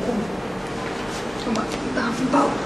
我，什么？你打不到了。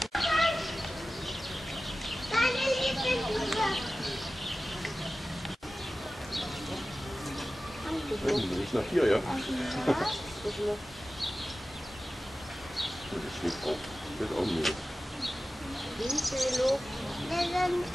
Riecht nach hier, ja? Das steht auch. Das ist auch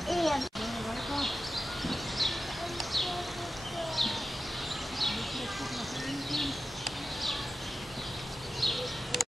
eher.